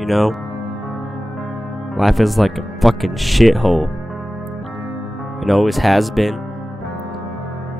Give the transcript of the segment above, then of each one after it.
You know? Life is like a fucking shithole. It always has been.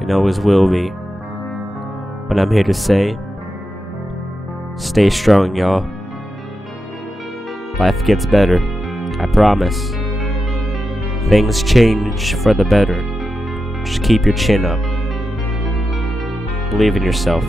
It always will be. But I'm here to say stay strong, y'all. Life gets better. I promise. Things change for the better. Just keep your chin up. Believe in yourself.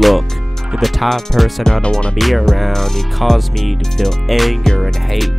Look, you're the type of person I don't want to be around. You cause me to feel anger and hate.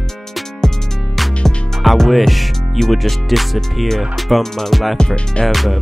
I wish you would just disappear from my life forever.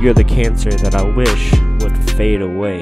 You're the cancer that I wish would fade away.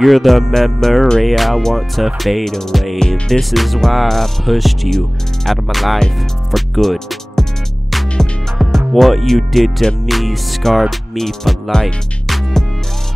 You're the memory I want to fade away. This is why I pushed you out of my life for good. What you did to me scarred me for life.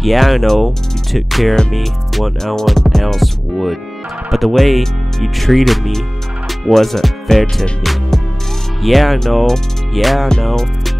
Yeah, I know you took care of me when no one else would. But the way you treated me wasn't fair to me. Yeah, I know. Yeah, I know.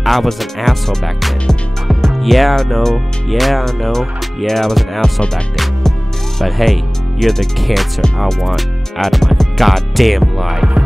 I was an asshole back then. Yeah, I know. Yeah, I know. Yeah, I was an asshole back then. But hey, you're the cancer I want out of my goddamn life.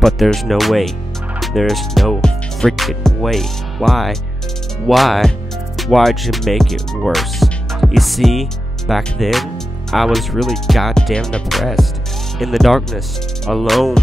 But there's no way. There's no freaking way. Why? Why? Why'd you make it worse? You see, back then, I was really goddamn depressed. In the darkness, alone.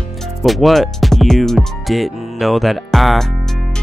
But what you didn't know that I,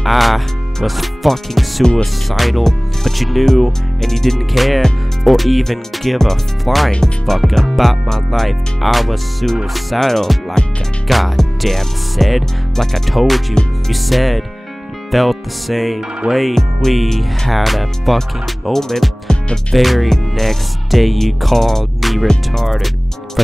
I was fucking suicidal. But you knew and you didn't care or even give a flying fuck about my life. I was suicidal, like I goddamn said. Like I told you, you said you felt the same way. We had a fucking moment. The very next day, you called me retarded for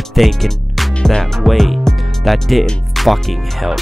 thinking that way. That didn't fucking help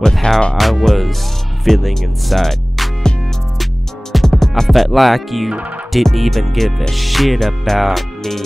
with how I was feeling inside. I felt like you didn't even give a shit about me.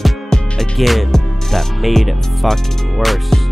Again, that made it fucking worse.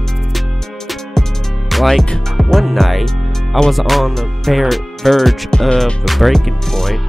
Like, one night, I was on the ver verge of a breaking point.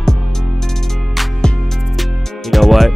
You know what?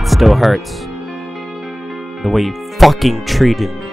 It still hurts. The way you fucking treated me.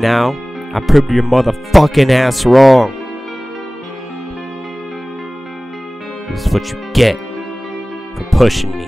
Now, I proved your motherfucking ass wrong. This is what you get for pushing me.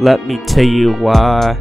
Let me tell you why.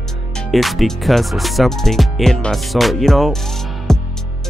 It's because of something in my soul. You know,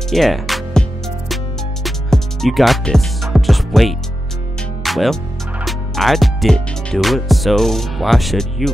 yeah. You got this. Just wait. Well, I didn't do it, so why should you?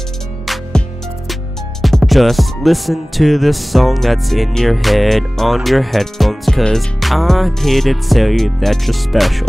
Just listen to this song that's in your head on your headphones, cause I'm here to tell you that you're special.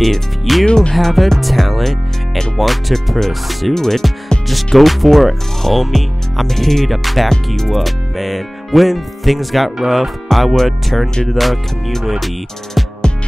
If you have a talent and want to pursue it, just go for it, homie. I'm here to back you up, man. When things got rough, I would turn to the community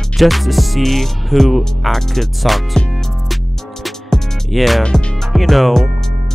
just to see who I could talk to. Yeah, you know,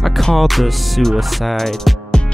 I called the suicide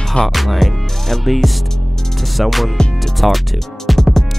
hotline, at least to someone to talk to.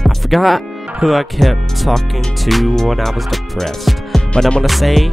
I forgot who I kept talking to when I was depressed, but I'm gonna say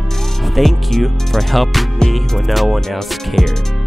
thank you for helping me when no one else cared.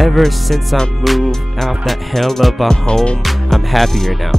Ever since I moved out that hell of a home, I'm happier now.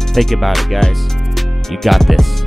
Think about it, guys. You got this.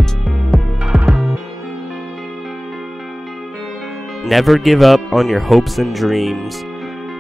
Never give up on your hopes and dreams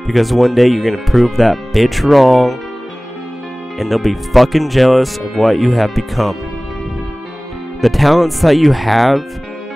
because one day you're gonna prove that bitch wrong and they'll be fucking jealous of what you have become. The talents that you have,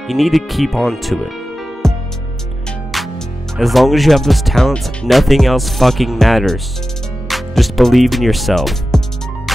you need to keep on to it. As long as you have those talents, nothing else fucking matters. Just believe in yourself.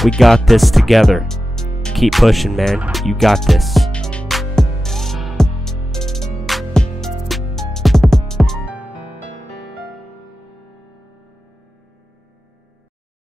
We got this together. Keep pushing, man. You got this.